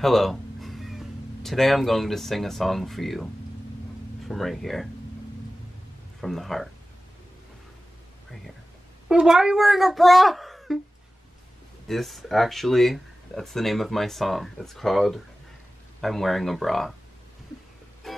Hello. Today I'm going to sing a song for you. From right here. From the heart. Right here. Wait, why are you wearing a bra? This actually, that's the name of my song. It's called I'm Wearing a Bra.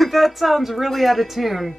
that sounds really out of tune.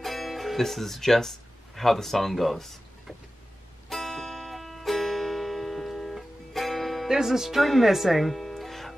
This is just how the song goes. There's a string missing.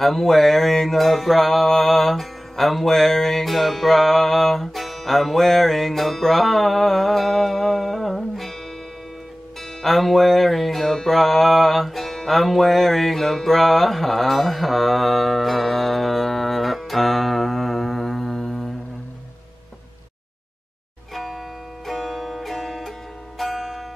I'm wearing a bra. I'm wearing a bra. I'm wearing a bra. I'm wearing a bra. I'm wearing a bra.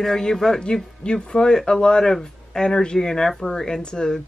You know, you but you you put a lot of energy and effort into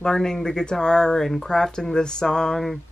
learning the guitar and crafting this song.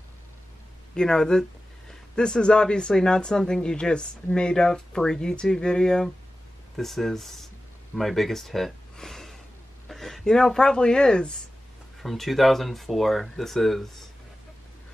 You know, the this is obviously not something you just made up for a YouTube video. This is my biggest hit. You know, it probably is. From 2004, this is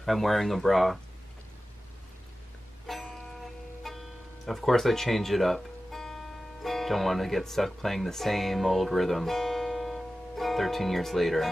I'm Wearing a Bra. Of course, I change it up. Don't want to get stuck playing the same old rhythm 13 years later.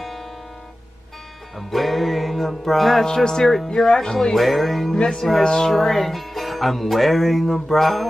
I'm wearing a bra. No, just you're you're actually I'm wearing missing a, a string. I'm wearing a bra.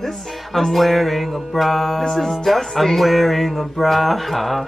This, I'm wearing a bra. This is dusty. I'm wearing a bra.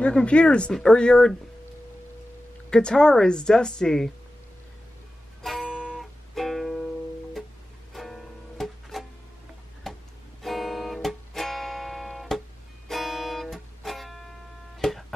Your computer's or your guitar is dusty.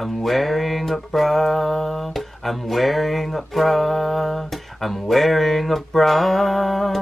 I'm wearing a bra. I'm wearing a bra. I'm wearing a bra.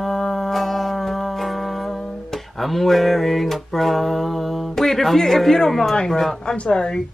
I'm wearing a bra. Wait, if I'm you if you don't mind. I'm sorry.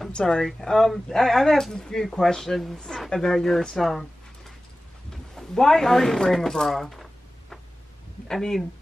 I'm sorry. Um, I, I have a few questions about your song. Why are you wearing a bra? I mean,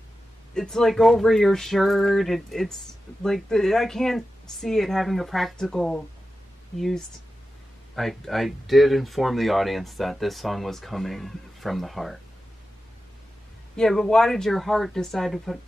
it's like over your shirt. It, it's like the, I can't see it having a practical use. I I did inform the audience that this song was coming from the heart. Yeah, but why did your heart decide to put?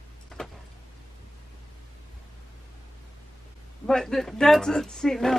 But th- that's wanna- see no.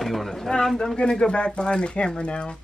I'm, I'm gonna go back behind the camera now.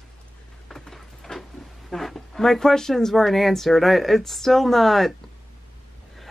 My questions weren't answered. I it's still not.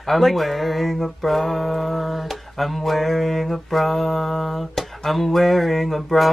I'm Like- wearing a bra. I'm wearing a bra. I'm wearing a bra.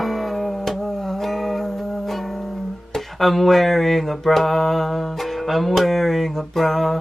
I'm wearing a bra. I'm wearing a bra.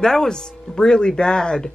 That was really bad.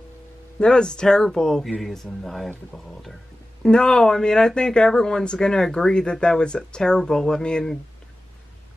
That was terrible. Beauty is in the eye of the beholder. No, I mean I think everyone's gonna agree that that was terrible. I mean,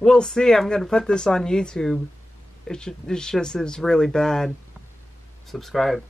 we'll see. I'm gonna put this on YouTube. It's it's just it's really bad. Subscribe.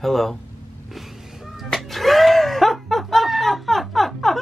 Hello.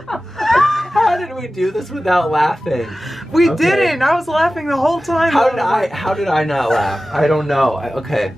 How did we do this without laughing? We Okay. didn't. I was laughing the whole time. How did I? How did I not laugh? I don't know. I, okay.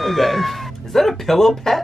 okay. Is that a pillow pet?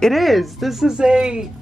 It is. This is a.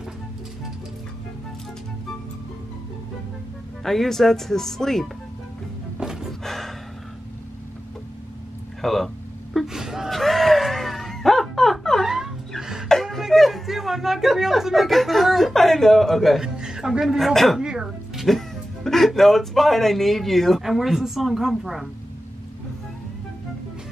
I use that to sleep. Hello. What am I gonna do? I'm not gonna be able to make it through. I know. Okay. I'm gonna be over here. no, it's fine. I need you. And where's the song come from?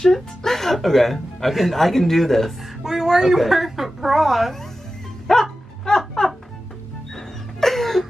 Shit. Okay. I can. I can do this. Wait, why are you Okay. wearing a bra?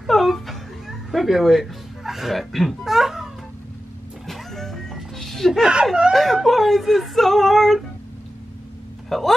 oh. Okay. Wait. Okay. Shit. Why is this so hard? Hello.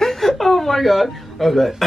oh my god. Okay.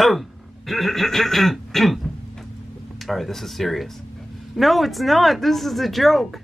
All right, this is serious. No, it's not. This is a joke.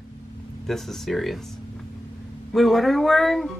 This is serious. Wait, what are you wearing?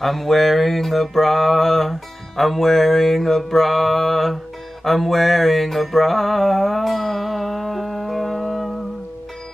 I'm wearing a bra. I'm wearing a bra. I'm wearing a bra.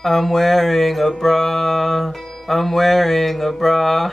I'm wearing a bra. I'm wearing a bra.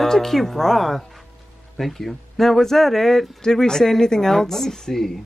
That's a cute bra. Thank you. Now, was that it? Did we say anything else? Let me see.